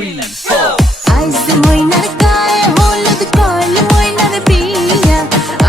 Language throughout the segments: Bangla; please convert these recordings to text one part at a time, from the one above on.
three, four. আইসে মইনার গায়ে হলুদ কল মইনার বিয়া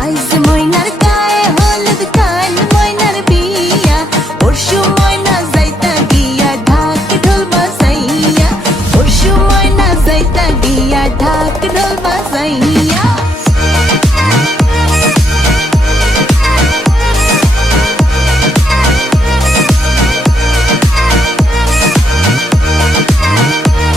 আইসে মইনার গায়ে হলুদ কল মইনার বিয়া পরশু মইনা যাইতা গিয়া ঢাক ঢোল বাজাইয়া পরশু মইনা যাইতা গিয়া ঢাক ঢোল বাজাইয়া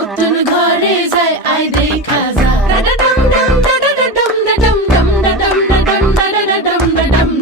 নতুন ঘরে যায় আই দেখা যা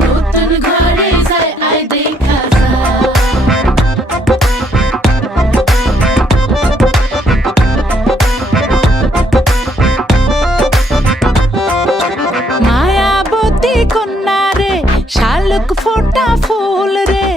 নতুন ঘরে যায় আই দেখা যা শালুক ফোটা ফুল রে,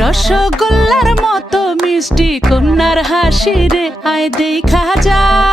রসগোল্লার মতো মিষ্টি কন্যার হাসি রে। देखा जा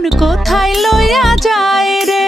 মন কোথায় লইয়া যায় রে?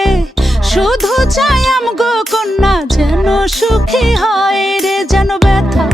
শুধু চাই আমগো কন্যা যেন সুখী হয় রে, যেন ব্যথা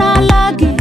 না লাগে।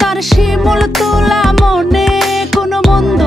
তার শিমুল তোলা মনে কোনো মন্দ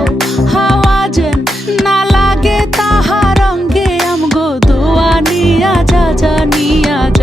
হাওয়া যেন না লাগে। তাহার অঙ্গে আমগো দোয়া নিয়া, যা যা নিয়া যা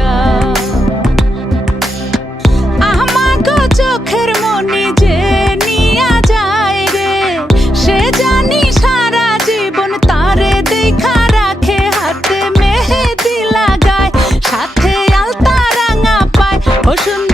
合身